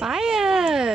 Fire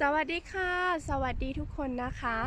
สวัสดีค่ะ สวัสดีทุกคนนะคะ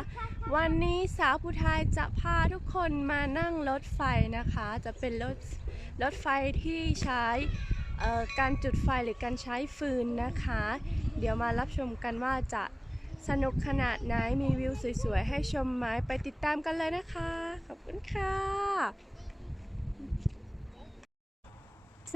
วันนี้สาวผู้ไทยจะพาทุกคนมานั่งรถไฟนะคะ จะเป็นรถรถไฟที่ใช้การจุดไฟหรือการใช้ฟืนนะคะ เดี๋ยวมารับชมกันว่าจะ สนุกขนาดไหนมีวิวสวยๆ ให้ชมไหมไปติดตามกันเลยนะคะ ขอบคุณค่ะ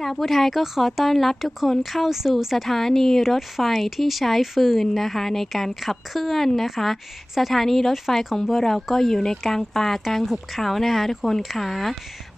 สาวผู้ไทยก็ขอต้อนรับทุกคนเข้าสู่สถานีรถไฟที่ใช้ฟืนนะคะ ในการขับเคลื่อนนะคะ สถานีรถไฟของพวกเราก็อยู่ในกลางป่ากลางหุบเขานะคะ ทุกคนค่ะ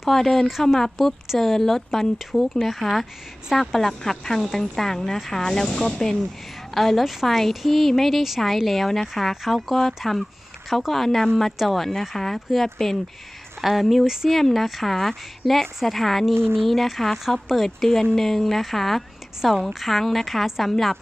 พอเดินเข้ามาปุ๊บเจอรถบรรทุกนะคะซากปลักหักพังต่างๆนะคะ แล้วก็เป็น รถไฟที่ไม่ได้ใช้แล้วนะคะเขาก็ทำเขาก็นำมาจอดนะคะ เพื่อเป็นมิวเซียมนะคะ และสถานีนี้นะคะเขาเปิดเดือนหนึ่งนะคะสองครั้งนะคะสำหรับ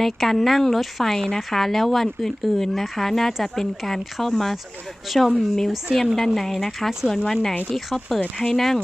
ในการนั่งรถไฟนะคะ แล้ววันอื่นๆนะคะ น่าจะเป็นการเข้ามาชมมิวเซียมด้านในนะคะ ส่วนวันไหนที่เขาเปิดให้นั่ง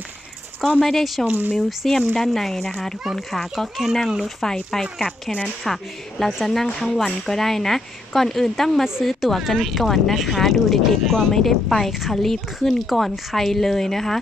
ก็ไม่ได้ชมมิวเซียมด้านในนะคะ ทุกคนค่ะก็แค่นั่งรถไฟไปกลับแค่นั้นค่ะ เราจะนั่งทั้งวันก็ได้นะ ก่อนอื่นต้องมาซื้อตั๋วกันก่อนนะคะ ดูเด็กๆก็ไม่ได้ไปค่ะรีบขึ้นก่อนใครเลยนะคะ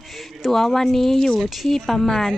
ตั๋ววันนี้อยู่ที่ประมาณ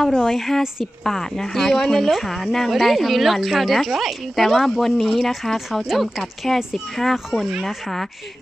950 บาทนะคะ Do ทุ you ก wanna คน look? ขานั่ง What ได้ is- ทั้ง you วัน look เล how ย to นะ drive. You แต่ go ว่า look. บนนี้นะคะเขาจำกัดแค่ 15 คนนะคะ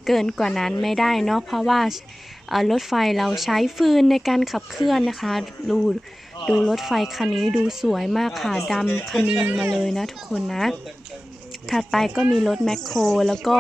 เกินกว่านั้นไม่ได้เนาะเพราะว่าเอ่อ รถไฟเราใช้ฟืนในการขับเคลื่อนนะคะ ดูดูรถไฟคันนี้ดูสวยมากค่ะดำคณินมาเลยนะทุกคนนะ ถัดไปก็มีรถแมคโคร แล้วก็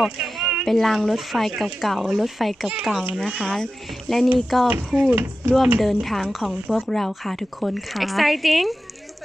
เป็นรางรถไฟเก่าๆรถไฟเก่าๆนะคะ และนี่ก็ผู้ร่วมเดินทางของพวกเราค่ะทุกคนค่ะ Exciting.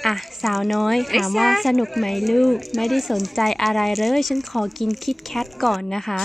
อะ สาวน้อยถาม Lisa ว่าสนุกไหมลูก ไม่ได้สนใจอะไรเลย ฉันขอกินคิดแคทก่อนนะคะ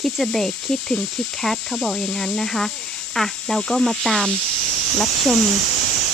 คิดจะเบรกคิดถึงคิดแคทเขาบอกอย่างนั้นนะคะ อะ เราก็มาตามรับชม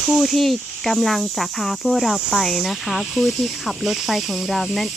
ผู้ที่กำลังจะพาพวกเราไปนะคะ ผู้ที่ขับรถไฟของเรานั่น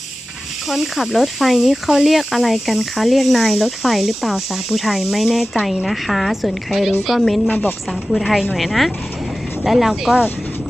คนขับรถไฟนี้เขาเรียกอะไรกันคะ เรียกนายรถไฟหรือเปล่าสาวพูไทยไม่แน่ใจนะคะ ส่วนใครรู้ก็เม้นต์มาบอกสาวพูไทยหน่อยนะ แล้วเราก็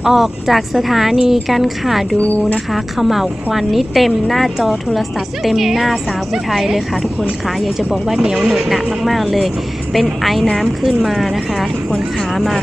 ออกจากสถานีกันค่ะดูนะคะขม่าวควันนี่เต็มหน้าจอโทรศัพท์เต็มหน้าสาวผู้ไทยเลยค่ะ ทุกคนคะอยากจะบอกว่าเหนียวเหนอะหนะมาก ๆเลย เป็นไอ้น้ำขึ้นมานะคะ ทุกคนขามา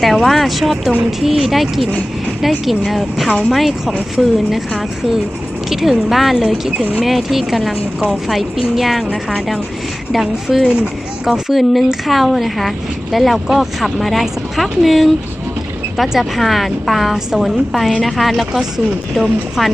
แต่ว่าชอบตรงที่ได้กลิ่นได้กลิ่นเผาไหม้ของฟืนนะคะ คือคิดถึงบ้านเลยคิดถึงแม่ที่กำลังก่อไฟปิ้งย่างนะคะ ดังดังฟืนก่อฟืนนึ่งข้าวนะคะ แล้วเราก็ขับมาได้สักพักหนึ่ง ก็จะผ่านป่าสนไปนะคะ แล้วก็สูดดมควัน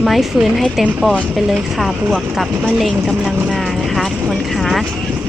ไม้ฟืนให้เต็มปอดไปเลยค่ะ บวกกับมะเร็งกำลังมานะคะทุกคนคะ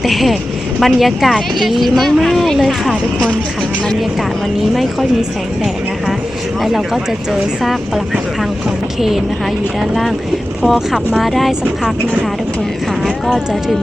แต่บรรยากาศดีมากๆเลยค่ะทุกคนค่ะ บรรยากาศวันนี้ไม่ค่อยมีแสงแดดนะคะ และเราก็จะเจอซากปรักหักพังของเคนนะคะ อยู่ด้านล่าง พอขับมาได้สักพักนะคะ ทุกคนค่ะก็จะถึง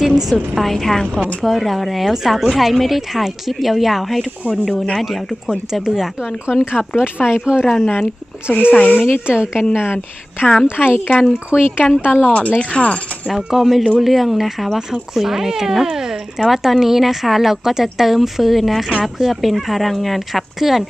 สิ้นสุดปลายทางของพวกเราแล้ว สาวผู้ไทยไม่ได้ถ่ายคลิปยาวๆ ให้ทุกคนดูนะ เดี๋ยวทุกคนจะเบื่อ ส่วนคนขับรถไฟพวกเรานั้นสงสัยไม่ได้เจอกันนาน ถามไทยกันคุยกันตลอดเลยค่ะ แล้วก็ไม่รู้เรื่องนะคะว่าเขาคุยอะไรกันเนาะแต่ว่าตอนนี้นะคะเราก็จะเติมฟืนนะคะ เพื่อเป็นพลังงานขับเคลื่อน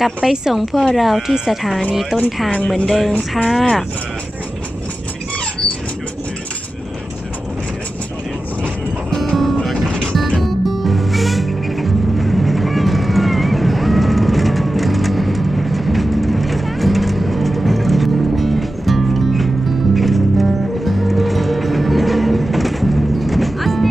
กลับไปส่งพวกเราที่สถานีต้นทางเหมือนเดิมค่ะ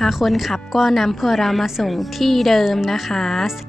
นะคะ คนขับก็นำพวกเรามาส่งที่เดิมนะคะ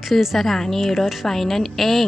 คือสถานีรถไฟนั่นเอง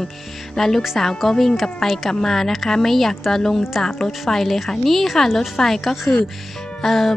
และลูกสาวก็วิ่งกลับไปกลับมานะคะ ไม่อยากจะลงจากรถไฟเลยค่ะ นี่ค่ะรถไฟก็คือเออ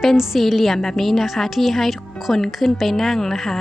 เป็นสี่เหลี่ยมแบบนี้นะคะ ที่ให้ทุกคนขึ้นไปนั่งนะคะ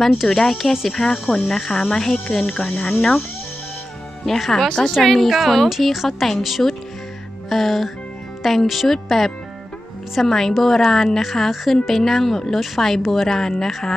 บรรจุได้แค่ 15 คนนะคะ ไม่ให้เกินกว่านั้นเนาะเนี่ยค่ะ What's the ก็จะมี train go? คนที่เขาแต่งชุดเออแต่งชุดแบบ สมัยโบราณนะคะ ขึ้นไปนั่งรถไฟโบราณนะคะ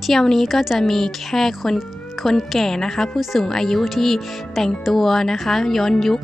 เที่ยวนี้ก็จะมีแค่คนคนแก่นะคะ ผู้สูงอายุที่แต่งตัวนะคะ ย้อนยุค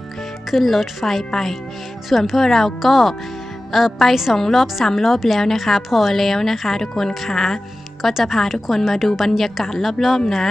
ขึ้นรถไฟไป ส่วนพวกเราก็เออไปสองรอบสามรอบแล้วนะคะ พอแล้วนะคะ ทุกคนคะก็จะพาทุกคนมาดูบรรยากาศรอบๆนะ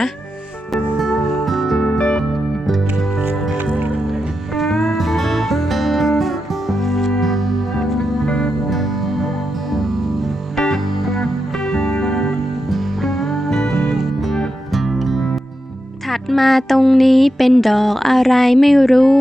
มาตรงนี้เป็นดอกอะไรไม่รู้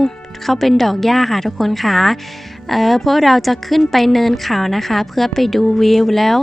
เขาเป็นดอกหญ้าค่ะทุกคนค่ะเออพวกเราจะขึ้นไปเนินเขานะคะ เพื่อไปดูวิวแล้ว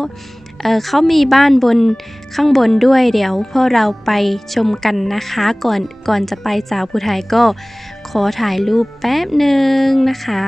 เออเขามีบ้านบนข้างบนด้วยเดี๋ยวพวกเราไปชมกันนะคะก่อนก่อนจะไปสาวผู้ไทยก็ขอถ่ายรูปแป๊บหนึ่งนะคะ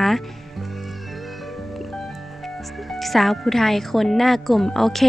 สาวผู้ไทยคนหน้ากลุ่มโอเค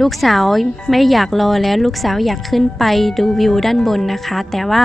ลูกสาวไม่อยากรอแล้วลูกสาวอยากขึ้นไปดูวิวด้านบนนะคะ แต่ว่า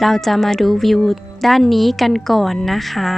เราจะมาดูวิวด้านนี้กันก่อนนะคะ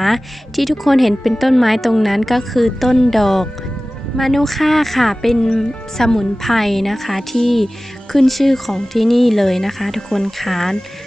ที่ทุกคนเห็นเป็นต้นไม้ตรงนั้นก็คือต้นดอกมานุค่าค่ะเป็นสมุนไพรนะคะที่ขึ้นชื่อของที่นี่เลยนะคะ ทุกคนคะ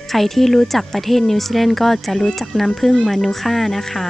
ใครที่รู้จักประเทศนิวซีแลนด์ก็จะรู้จักน้ำผึ้งมานุค่านะคะ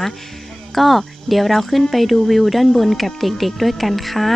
ก็ เดี๋ยวเราขึ้นไปดูวิวด้านบนกับเด็กๆด้วยกันค่ะ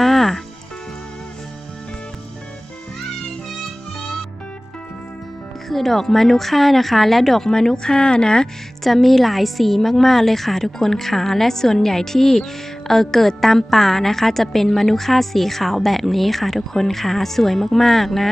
คือดอกมานุค่านะคะ และดอกมานุค่านะ จะมีหลายสีมากๆเลยค่ะทุกคนค่ะและส่วนใหญ่ที่เออเกิดตามป่านะคะ จะเป็นมานุค่าสีขาวแบบนี้ค่ะทุกคนค่ะสวยมากๆนะ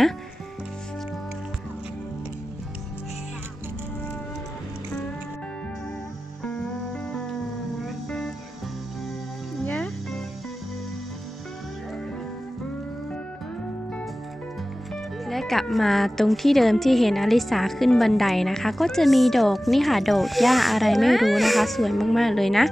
กลับมาตรงที่เดิมที่เห็นอลิสาขึ้นบันไดนะคะ ก็จะมีดอกนี่ค่ะดอกหญ้าอะไรไม่รู้นะคะ สวยมากๆเลยนะ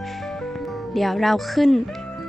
เดี๋ยวเราขึ้น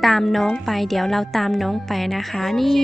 ตามน้องไป เดี๋ยวเราตามน้องไปนะคะ นี่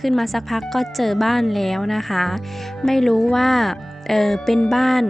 ขึ้นมาสักพักก็เจอบ้านแล้วนะคะ ไม่รู้ว่าเออเป็นบ้าน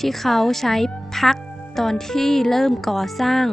ที่เขาใช้พักตอนที่เริ่มก่อสร้าง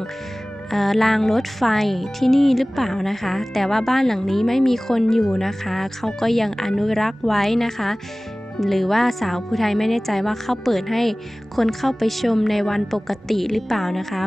รางรถไฟที่นี่หรือเปล่านะคะ แต่ว่าบ้านหลังนี้ไม่มีคนอยู่นะคะเขาก็ยังอนุรักษ์ไว้นะคะ หรือว่าสาวผู้ไทยไม่แน่ใจว่าเขาเปิดให้คนเข้าไปชมในวันปกติหรือเปล่านะคะ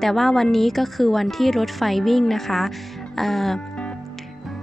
แต่ว่าวันนี้ก็คือวันที่รถไฟวิ่งนะคะ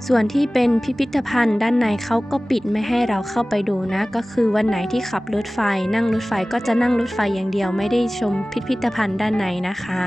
ส่วนที่เป็นพิพิธภัณฑ์ด้านในเขาก็ปิดไม่ให้เราเข้าไปดูนะ ก็คือวันไหนที่ขับรถไฟ นั่งรถไฟก็จะนั่งรถไฟอย่างเดียวไม่ได้ชมพิพิธภัณฑ์ด้านในนะคะ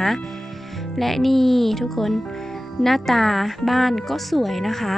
และนี่ทุกคนหน้าตาบ้านก็สวยนะคะ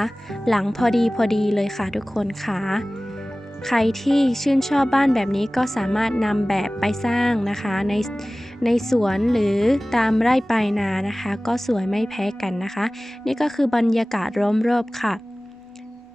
หลังพอดีพอดีเลยค่ะทุกคนค่ะใครที่ชื่นชอบบ้านแบบนี้ก็สามารถนำแบบไปสร้างนะคะในในสวนหรือตามไร่ปลายนานะคะ ก็สวยไม่แพ้กันนะคะ นี่ก็คือบรรยากาศล้อมรอบค่ะ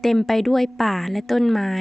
เต็มไปด้วยป่าและต้นไม้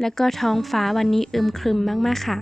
แล้วก็ท้องฟ้าวันนี้อึมครึมมากๆค่ะ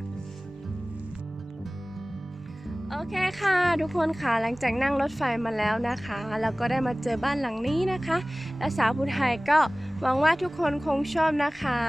เคค่ะทุกคนค่ะหลังจากนั่งรถไฟมาแล้วนะคะเราก็ได้มาเจอบ้านหลังนี้นะคะและสาวผู้ไทยก็หวังว่าทุกคนคงชอบนะคะ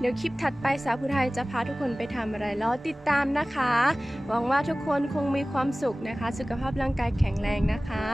เดี๋ยวคลิปถัดไปสาวผู้ไทยจะพาทุกคนไปทำอะไรรอติดตามนะคะ หวังว่าทุกคนคงมีความสุขนะคะ สุขภาพร่างกายแข็งแรงนะคะ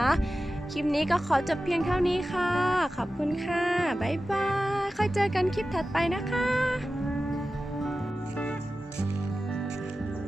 คลิปนี้ก็ขอจบเพียงเท่านี้ค่ะ ขอบคุณค่ะบ๊ายบายค่อยเจอกันคลิปถัดไปนะคะ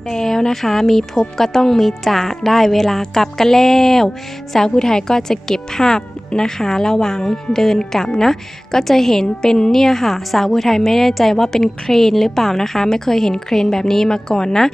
แล้วนะคะมีพบก็ต้องมีจากได้เวลากลับกันแล้ว สาวผู้ไทยก็จะเก็บภาพนะคะระหว่างเดินกลับนะ ก็จะเห็นเป็นเนี่ยค่ะ สาวผู้ไทยไม่แน่ใจว่าเป็นเครนหรือเปล่านะคะ ไม่เคยเห็นเครนแบบนี้มาก่อนนะ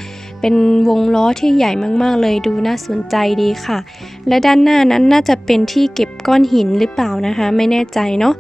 เป็นวงล้อที่ใหญ่มากๆเลยดูน่าสนใจดีค่ะ และด้านหน้านั้นน่าจะเป็นที่เก็บก้อนหินหรือเปล่านะคะ ไม่แน่ใจเนาะ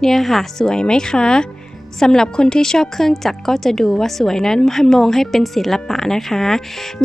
เนี่ยค่ะ สวยไหมคะ สำหรับคนที่ชอบเครื่องจักรก็จะดูว่าสวยนั้นมองให้เป็นศิลปะนะคะ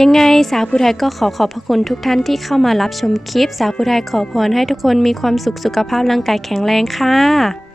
ยังไงสาวผู้ไทยก็ขอขอบพระคุณทุกท่านที่เข้ามารับชมคลิป สาวผู้ไทยขอพรให้ทุกคนมีความสุขสุขภาพร่างกายแข็งแรงค่ะ